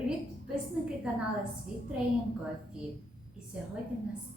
Привіт, підписники каналу Світ Тренінг Fit. І сьогодні в нас.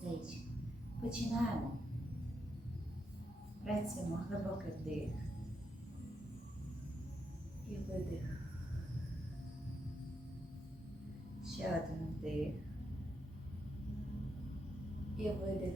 Починаємо. Працюємо глибокий вдих і видих. Ще один вдих і видих.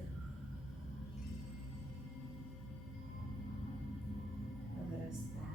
Виростаємо.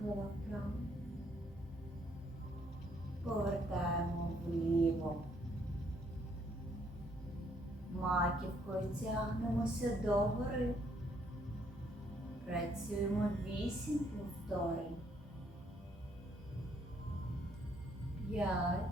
Голова вправо. Повертаємо вліво. Маківкою тягнемося догори. Працюємо вісім повторень. П'ять.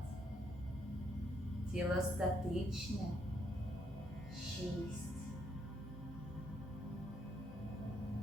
Тіло статичне. Шість.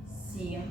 Сім.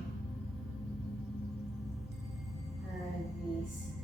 Е, Вісім.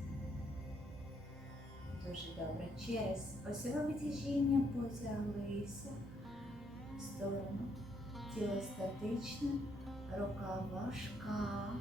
Дуже добре. Через осьове витяжіння потяглися в сторону. Тіло статичне, рука важка.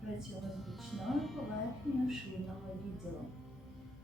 Працюємо з бічною поверхнею шийного відділу.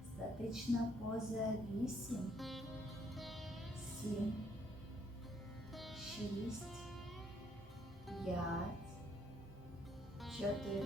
Статична поза 8, 7, 6, 5, 4,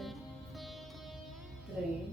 3,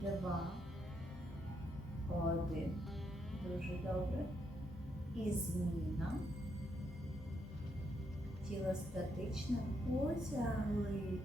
два, один. Дуже добре. І зміна. Тіло статичне потягли.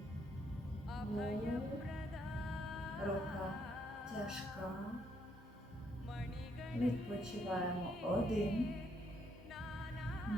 Рука тяжка. Відпочиваємо один,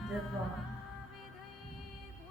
два,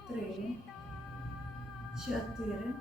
три, чотири,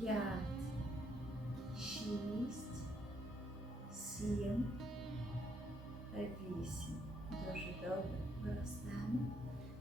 п'ять шість, сім, вісім. Дуже добре. Виростаємо.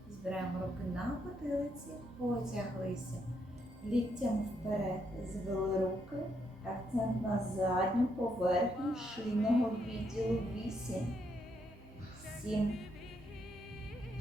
Збираємо руки на потилиці, потяглися. Ліктям вперед звели руки. Акцент на задню поверхню шийного відділу. Вісім, сім,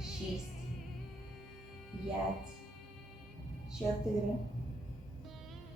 шість, п'ять, чотири,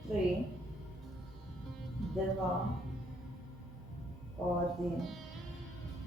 три два, один.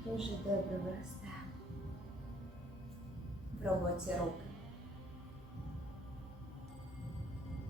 Дуже добре виростаємо. В роботі руки.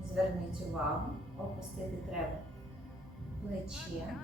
Зверніть увагу, опустити треба плече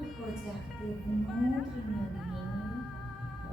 і потягти внутрішню лінію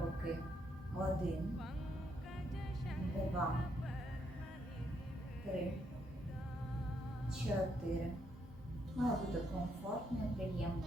руки. Один, два, три, чотири. Має бути комфортно і приємно.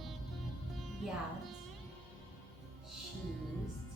П'ять, шість,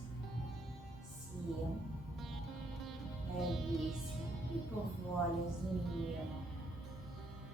сім, вісім. І поволі змінюємо.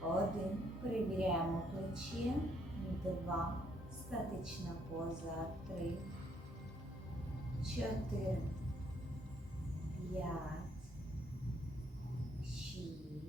Один. Перевіряємо плече. Два. Статична поза. Три. Чотири. П'ять. Шість.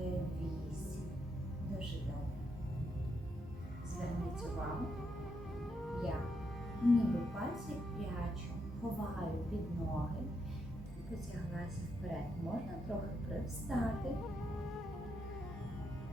Сім. Вісім. Дуже добре. Зверніть увагу. Я ніби пальці прячу, ховаю під ноги і потяглася вперед. Можна трохи привстати,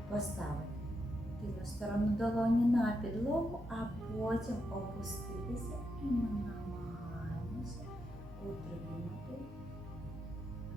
поставити сторону долоні на підлогу, а потім опуститися і ми намагаємося утримати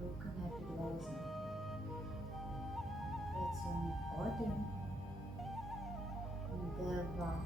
руки на підлозі. Один, два,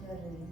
три.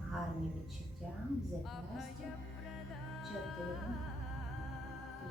Гарні відчуття зап'ястя. Чотири.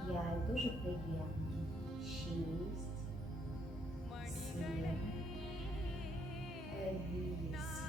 П'ять. Дуже приємно. Шість. Сім. Вісім.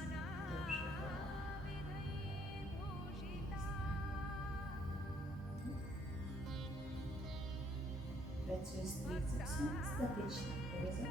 Трицепсом, статична поза.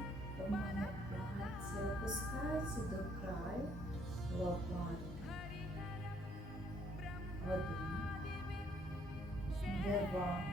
У мене опускається до краю лопатки. Один, два,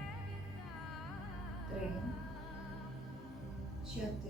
три, чотири,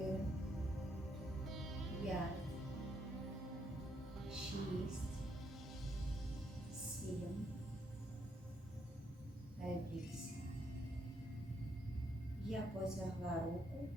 Я потягла руку.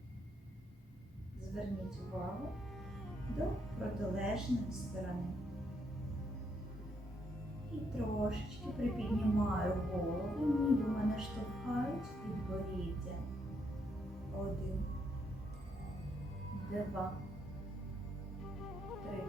Зверніть увагу до протилежної сторони. І трошечки припіднімаю голову, ніби мене штовхають в підборіддя. Один, два, три,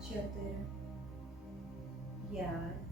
чотири, п'ять,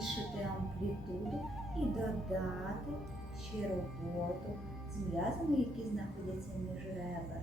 збільшити амплітуду і додати ще роботу з м'язами, які знаходяться між ребер.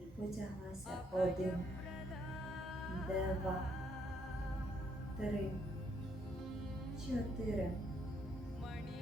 І потяглася один, два, три, чотири,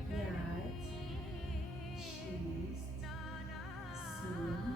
п'ять, шість, сім,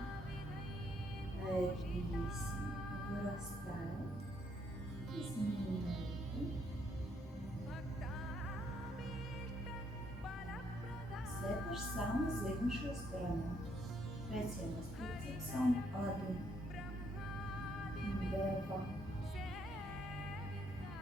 вісім. Виростає. І змінюємо. ж саме з іншою стороною. Працюємо з прицепсом 1, 2,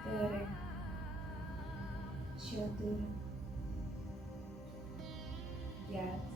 3, 4, 5,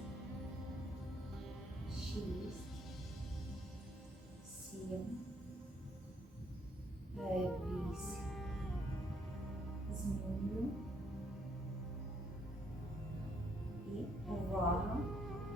увага.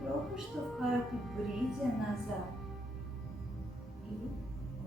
Трохи штовхаю підборіддя назад. І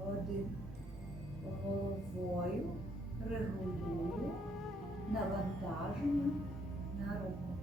один головою регулюю навантаження на руку.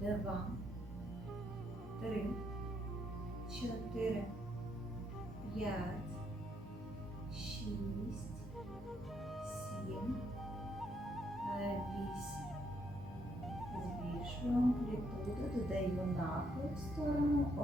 Два,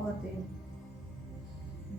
Один,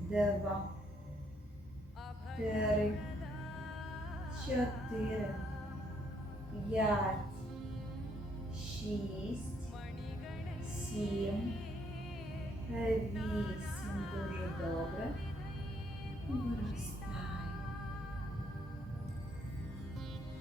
два, три, чотири, п'ять, шість, сім, вісім. Дуже добре. Виростаю.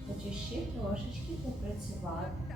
Хочу ще трошечки попрацювати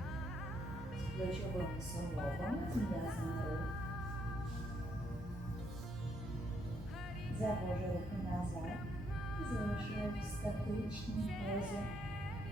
з плечовими суглобами, м'язами рук. Завожу руки назад залишаю в статичній.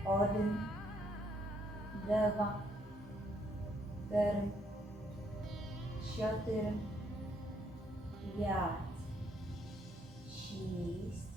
Один, два, три, чотири, п'ять, шість,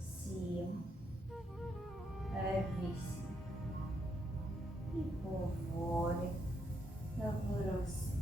сім, вісім. І поволі виростаю.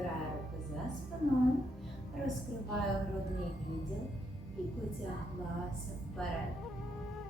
Збираю руки за спиною, розкриваю грудний відділ і потяглася вперед.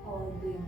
Один,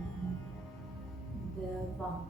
два,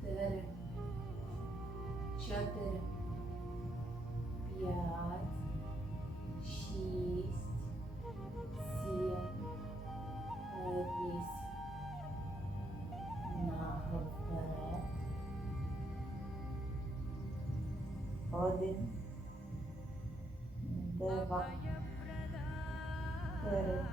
три, чотири, п'ять,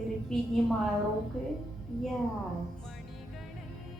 4. Піднімаю руки. 5,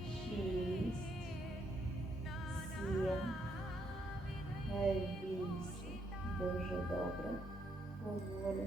6, 7, 8. Дуже добре. Позволю.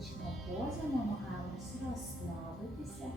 Теж статичну позу, намагаємося розслабитися,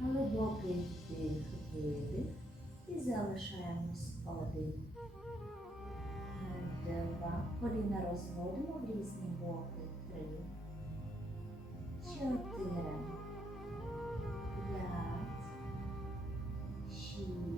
глибокий вдих, видих. І залишаємось один. Два. Коліна розводимо в різні боки. Три. Чотири. П'ять. Шість.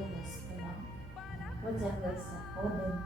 Відкрили спина. Потяглися. Один.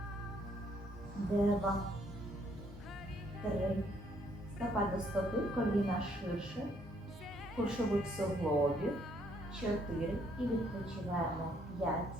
Два. Три. Стопа до стопи, коліна ширше. Кульшових суглобів. Чотири. І відпочиваємо. П'ять.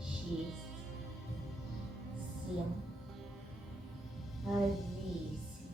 Шість. Сім. Вісім.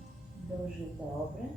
Дуже добре.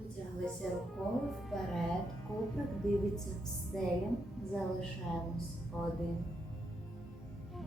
Потяглися рукою вперед. Куприк дивиться в стелю. Залишаємось. Один.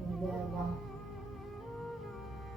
Два.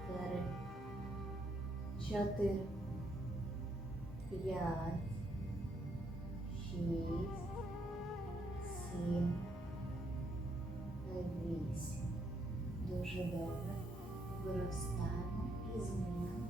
Три. Чотири. П'ять. Шість. Сім. Вісім. Дуже добре. Виростаємо і змінюємо.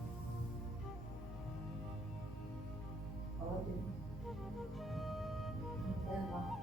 Один. Два.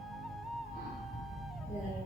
Три.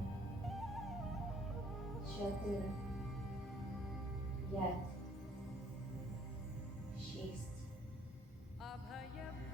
Чотири. П'ять. Шість.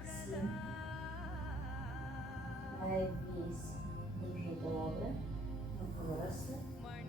Сім. Вісім. Дуже добре. Ми виросли.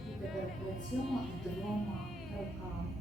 І тепер працюємо двома руками.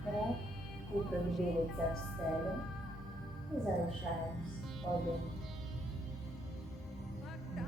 Вперед. Куприк дивиться в стелю. І залишаємось. Один.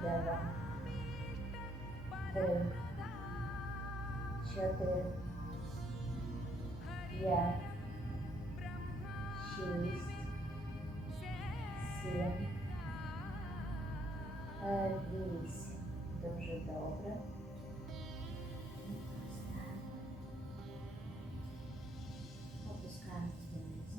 Два. Три. Чотири. П'ять. Шість. Сім. Е, Вісім. Дуже добре.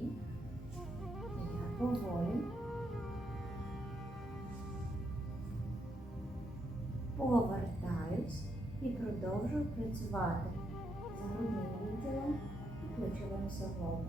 І я поволі повертаюсь і продовжую працювати з грудним відділом і плечовим суглобом.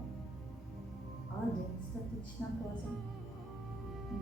Один статична поза.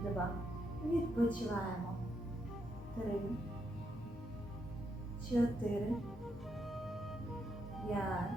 Два. Відпочиваємо. Три. Чотири. П'ять.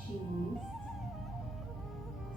Шість.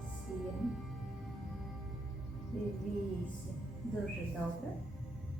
Сім. Вісім. Дуже добре.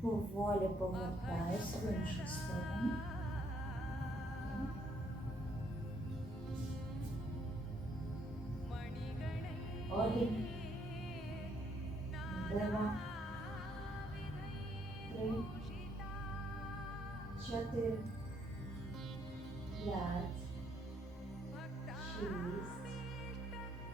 Поволі повертаюсь в іншу сторону.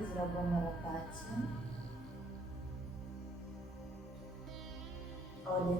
І зробимо ротацію. Один.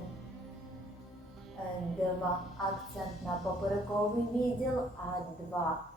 Е, Два. Акцент на поперековий відділ, а два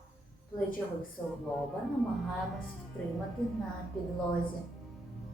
плечових суглоба намагаємось втримати на підлозі.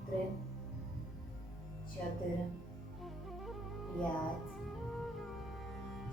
Три. Чотири. П'ять.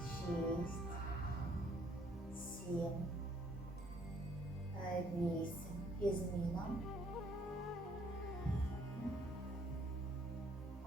Шість. Сім. е, Вісім. І зміна.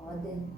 Один.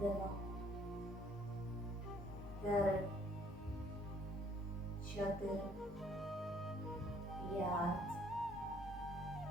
Два. Три. Чотири. П'ять.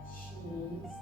Шість.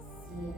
Сім.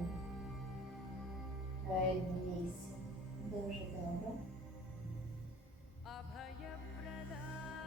Вісім. Дуже добре.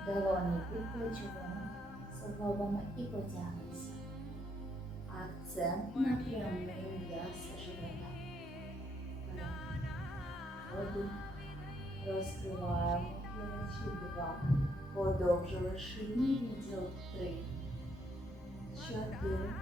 Долоні під плечовими суглобами і потягнемося. Акцент на прямий м'яз живота. Один. Розкриваємо плечі. Два. Подовжили шийний відділ. Три. Чотири.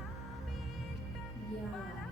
П'ять.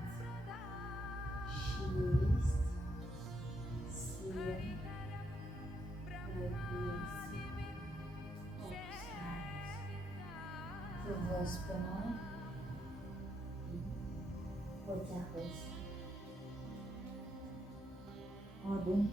Круглою спиною. І потяглися. Один.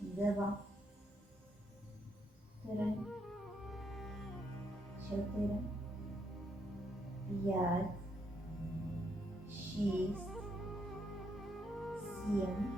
Два. Три. Чотири. П'ять. Шість. Сім.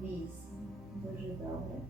Вісім. Дуже добре.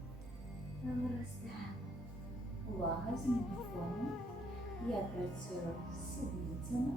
Виростаємо. Увага, зміни форми. Я працюю з сідницями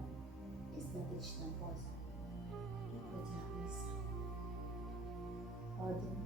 і статична поза. І потяглися. Один.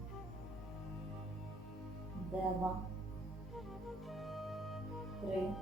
Два. Три.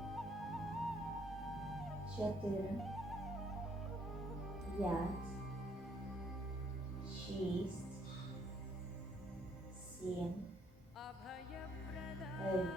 Чотири. П'ять. Шість. Сім.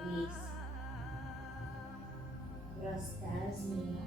Вісім. Проста зміна.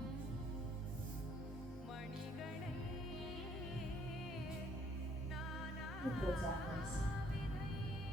І потяглися.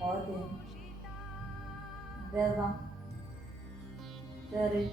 Один. Два. Три.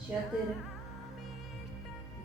Чотири.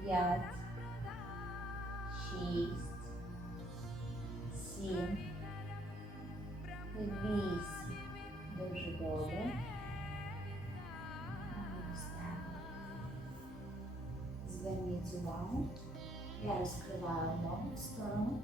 П'ять. Шість. Сім. Я розкриваю ногу в сторону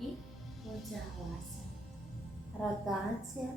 і потяглася. Ротація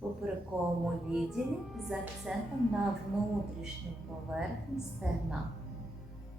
у поперековому відділі з акцентом на внутрішню поверхню стегна.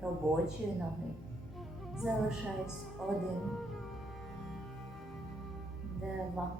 Робочої ноги. Залишаюсь один, два,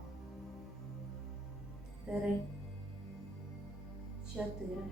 три, чотири,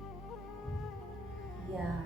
п'ять,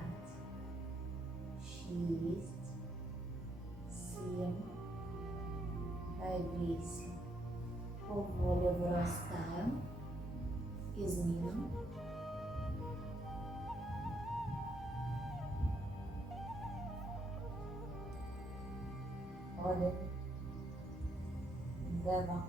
шість, сім, та вісім. Поволі виростаємо і змінимо. Один, два,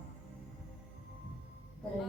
три,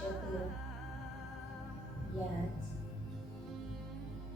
чотири, п'ять,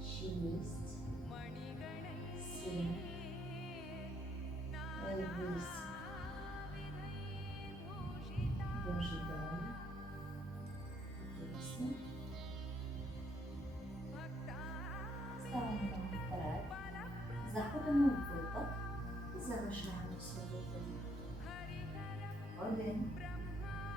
шість,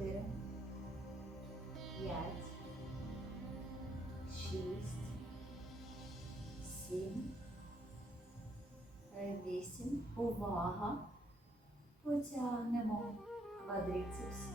Чотири. П'ять. Шість. Сім. Вісім. Увага. Потягнемо квадрицепс.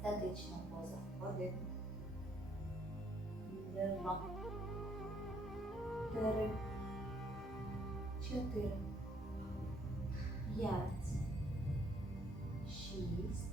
Статична поза. Один. Два. Три. Чотири. П'ять. Шість.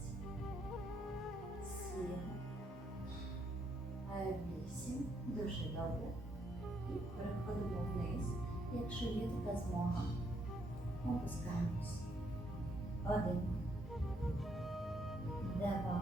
Дуже добре. І переходимо вниз. Якщо є така змога, опускаємось. Один. Два.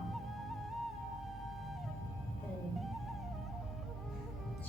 Три.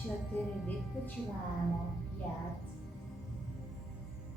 Чотири. Відпочиваємо. П'ять.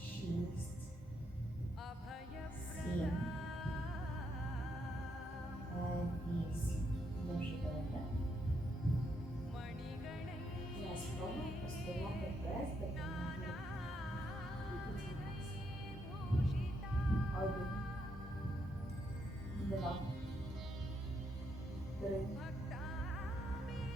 Шість.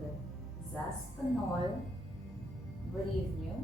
Руки за спиною, вирівнюю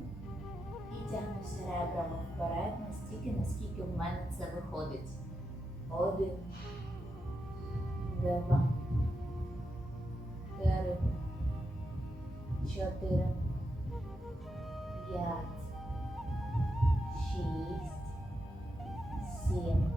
і тягнуся ребрами вперед настільки, наскільки в мене це виходить. Один, два, три, чотири, п'ять, шість, сім,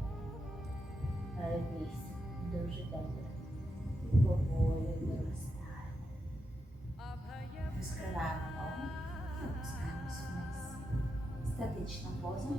вісім. Дуже добре. І поволі виростаємо. Розкриваємо ногу і опускаємось вниз. Статична поза.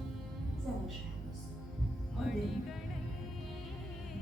Залишаємось. Один.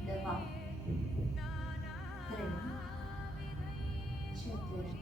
Два. Три. Чотири.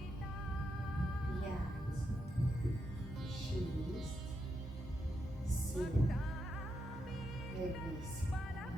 Вісім.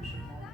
Дуже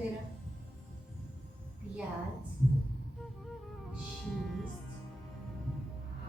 Чотири. П'ять. Шість.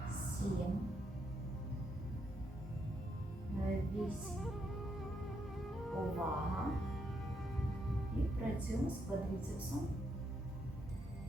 Сім. Вісім. Увага. І працюємо з квадріцепсом.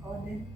Один.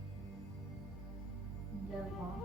Два.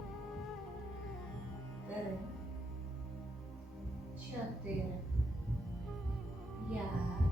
Три. Чотири. П'ять.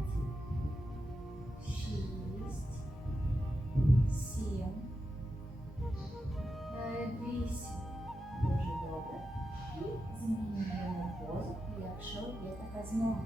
Така змога.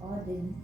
Один.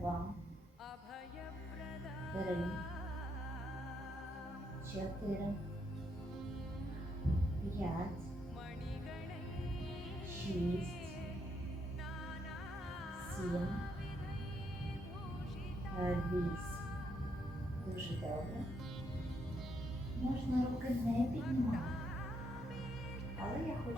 Два. Три. Чотири.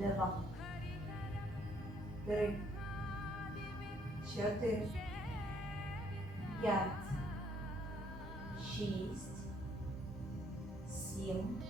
Два. Три. Чотири. П'ять. Шість. Сім.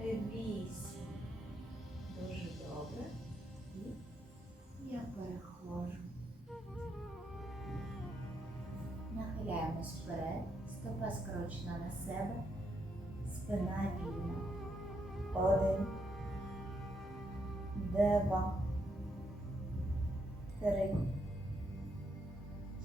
Вісім. Дуже добре. І я переходжу. Нахиляємось вперед. Стопа скрочена на себе. Спина вільна. Один. Два. Три.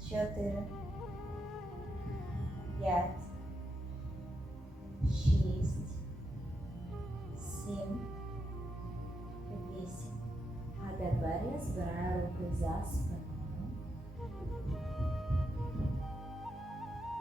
Чотири. П'ять. Шість. Сім. Вісім. А тепер я збираю руки за спиною.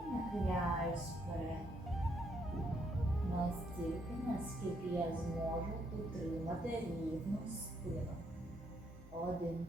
І нахиляюсь вперед. Настільки, наскільки я зможу утримати рівну спину. Один.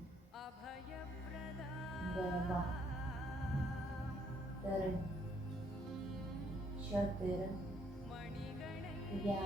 Два. Три. Чотири. П'ять.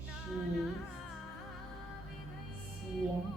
Шість. Сім.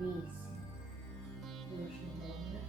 Вісім. Дуже добре.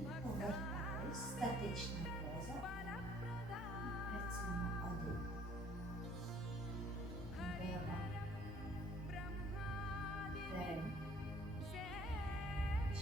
І повертаюсь. Статична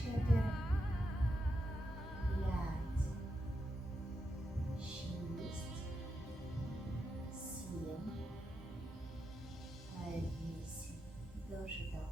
Чотири. П'ять. Шість. Сім. Вісім. Дуже добре.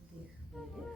Вдих, видих.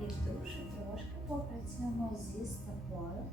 І дуже трошки попрацюємо зі стопою.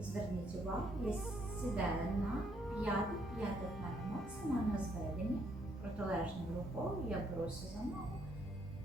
Зверніть увагу, я сідаю на п'яту, п'яте в мене максимально зведення. Протилежною рукою я беруся за ногу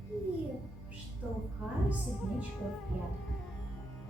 і штовхаю сідничкою в п'ятку.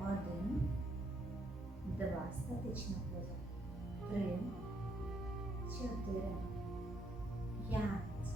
Один. Два. Статична поза. Три. Чотири. П'ять.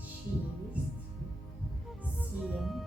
Шість. Сім.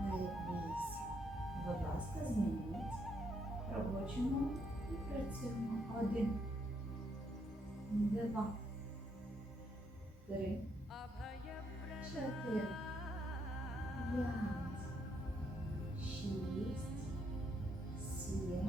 Навіть вісім. Будь ласка, змініть. Робочу і працюємо. Один. Два. Три. Чотири. П'ять. Шість. Сім.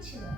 Вісім.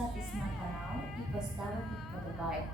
Підписатись на канал і поставити вподобайку.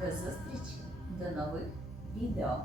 До зустрічі, до нових відео!